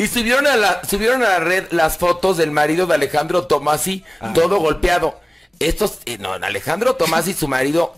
Y subieron a la, subieron a la red las fotos del marido de Alejandro Tomasi, todo golpeado. Estos, eh, no, Alejandro Tomasi, su marido,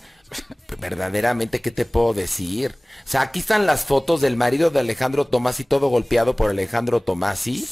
verdaderamente, ¿qué te puedo decir? O sea, aquí están las fotos del marido de Alejandro Tomasi, todo golpeado por Alejandro Tomasi.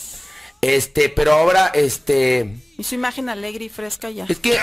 Este, pero ahora, este, Y su imagen alegre y fresca ya. es que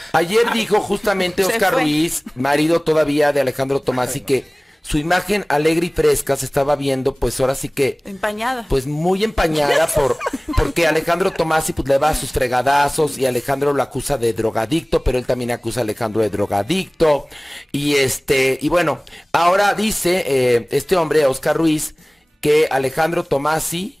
ayer dijo justamente Oscar. Ruiz, marido todavía de Alejandro Tomasi, que su imagen alegre y fresca se estaba viendo, pues ahora sí que Empañada. pues muy empañada por porque Alejandro Tomasi pues le va a sus fregadazos y Alejandro lo acusa de drogadicto, pero él también acusa a Alejandro de drogadicto y este y bueno, ahora dice eh, este hombre Oscar Ruiz que Alejandro Tomasi,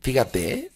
fíjate, ¿eh?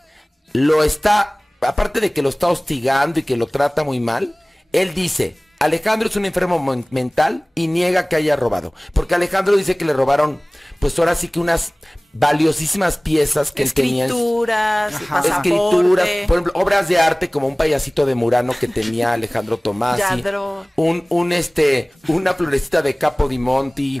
lo está aparte de que lo está hostigando y que lo trata muy mal, él dice Alejandro es un enfermo mental y niega que haya robado. Porque Alejandro dice que le robaron, pues ahora sí que unas valiosísimas piezas que él tenía Escrituras, escrituras, por ejemplo, obras de arte como un payasito de Murano que tenía Alejandro Lladró. un, un este, una florecita de Capo di Monti,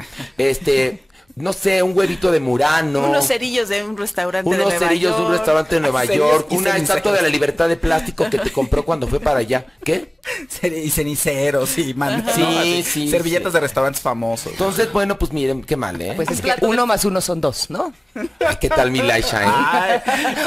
este, no sé, un huevito de Murano, unos cerillos de un restaurante de unos Nueva cerillos de un York. restaurante de Nueva Cerillos York, una estatua de la libertad de plástico que te compró cuando fue para allá. ¿Qué? Y ceniceros y man- Sí, ¿no? Así, sí, Servilletas sí. de restaurantes famosos. Entonces, bueno, pues miren, qué mal, ¿eh? Pues es que uno más uno son dos, ¿no? Ay, ¿Qué tal mi Laisha, eh?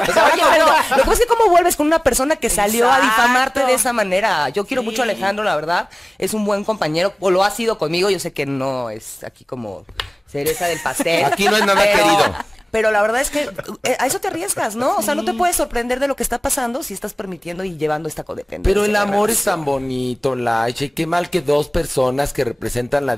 O sea, oye, pero lo que pasa es que cómo vuelves con una persona que salió a difamarte de esa manera. Yo quiero mucho a. Alejandro, la verdad. Es un buen compañero, o lo ha sido conmigo. Yo sé que no es aquí como cereza del pastel. Aquí no es nada pero- querido. Pero la verdad es que eh, a eso te arriesgas, ¿no? O sea, no te puedes sorprender de lo que está pasando si estás permitiendo y llevando esta codependencia. Pero el amor es tan bonito, Laisha, y qué mal que dos personas que representan la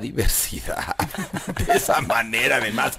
diversidad. De esa manera, además,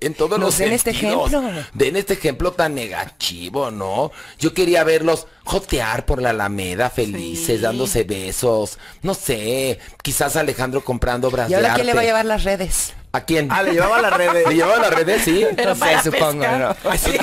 en todos Nos los den este sentidos. ejemplo. Den este ejemplo tan negativo, ¿no? Yo quería verlos jotear por la Alameda felices, Sí. dándose besos. No sé, quizás Alejandro comprando obras ¿Y ahora quién le va a llevar las redes? ¿A quién? ah, le llevaba a las redes. ¿Le llevaba a las redes? Sí. Pero no sé, para supongo. ¿no? Ay, sí.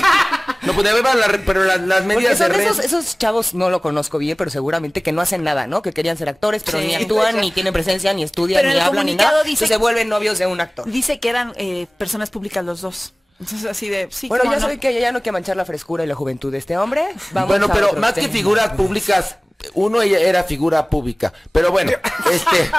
No, pues llevaba la red, pero las, las medidas de red. esos, esos chavos, no lo conozco bien, pero seguramente que no hacen nada, ¿no? Que querían ser actores, pero Sí. ni actúan, ni tienen presencia, ni estudian, Pero ni el hablan, ni comunicado nada. dice se vuelven novios de un actor. Dice que eran eh, personas públicas los dos. Entonces así de, sí, Bueno, ya no. que ya no hay que manchar la frescura y la juventud de este hombre. Vamos bueno, a pero más que figuras públicas, uno ella era figura pública. Pero bueno, este,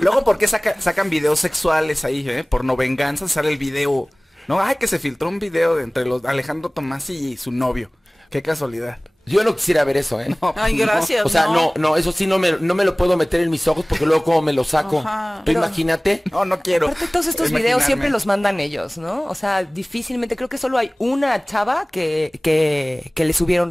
Luego, ¿por qué saca- sacan videos sexuales ahí, eh? Por no venganza sale el video. No, ay, que se filtró un video de entre los Alejandro Tomás y su novio. Qué casualidad. yo no quisiera ver eso, ¿eh? No, Ay, no. gracias. O sea, no, no, eso sí no me, no me lo puedo meter en mis ojos porque luego como me lo saco. Ajá. Tú Pero- imagínate. No, no quiero. Aparte todos estos imaginarme. videos siempre los mandan ellos, ¿no? O sea, difícilmente, creo que solo hay una chava que, que, que le subieron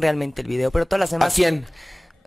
realmente el video, pero todas las ¿A demás... quién?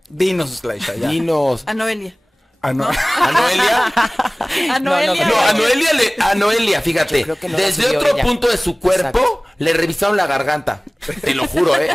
Dinos, Laisha, ya. Dinos. A Noelia. Ah, no. ¿A Noelia? A no, Noelia. No, a Noelia, le, a Noelia, fíjate. No desde otro ella. punto de su cuerpo Exacto. le revisaron la garganta. Te lo juro, ¿eh?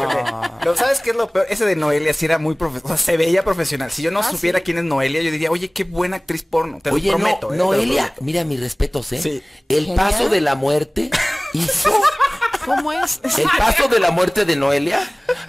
Pero ¿sabes qué es lo peor? Ese de Noelia sí era muy profesional. O sea, se veía profesional. Si yo no Ah, supiera sí. quién es Noelia, yo diría, oye, qué buena actriz porno. Te Oye, lo prometo. no, eh, lo Noelia, prometo. mira mis respetos, ¿eh? Sí. El paso de la muerte hizo ¿Cómo es? El paso de la muerte de Noelia.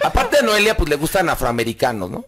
Aparte de Noelia, pues le gustan afroamericanos, ¿no?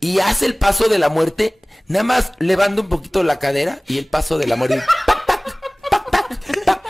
Y hace el paso de la muerte, nada más levanta un poquito la cadera y el paso de la muerte. pac, pac, pac.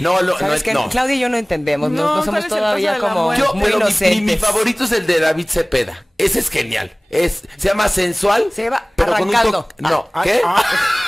No, lo- no, ¿Sabes es- qué? no. Claudia y yo no entendemos, no, No, no somos ¿cuál es el todavía como? Yo, muy pero mi- mi, inocentes. mi favorito es el de David Cepeda. Ese es genial. Es, se llama sensual. Se llama pero con un Arrancando. toque- No, Ah, ¿qué? ah.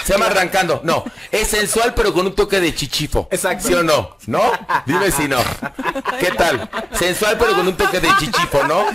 Se llama arrancando. No, es sensual pero con un toque de chichifo. Exacto. ¿Sí o no? ¿No? Dime si no. ¿Qué tal? Sensual pero con un toque de chichifo, ¿no?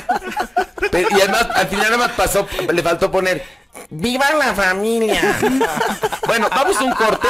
Pero- y además al final nada más pasó, le faltó poner ¡Viva la familia! bueno, vamos a un corte.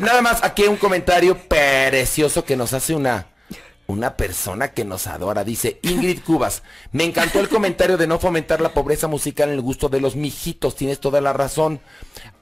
Nada más aquí un comentario precioso que nos hace una una persona que nos adora, dice Ingrid Cubas. Me encantó el comentario de no fomentar la pobreza musical en el gusto de los mijitos. Tienes toda la razón.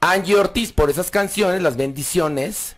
Angie Ortiz, por esas canciones, las bendiciones,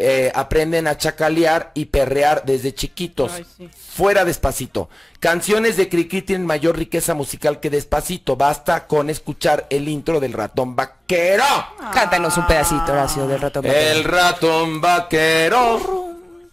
eh, aprenden a chacalear y perrear desde chiquitos. Ay, sí. Fuera despacito. Canciones de Cricri tienen mayor riqueza musical que despacito. Basta con escuchar el intro del ratón vaquero. Cántanos un pedacito, Horacio, del rato. El ratón vaquero.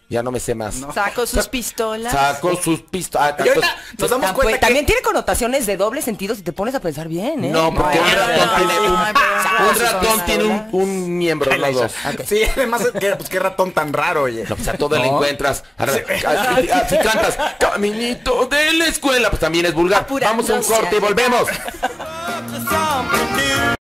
Ya no me sé más. Sacó sus pistolas. Sacó sus pistolas. Ahorita nos damos Ah, cuenta pues, que... También tiene connotaciones de doble sentido si te pones a pensar bien, ¿eh? No, porque un no, ratón no, tiene un, no, un ratón tiene un, un miembro, no dos. Sí, además, ¿qué, pues qué ratón tan raro, oye. No, pues a todo le No. encuentras. Así cantas, caminito de la escuela, pues también es vulgar. Vamos a un corte y volvemos.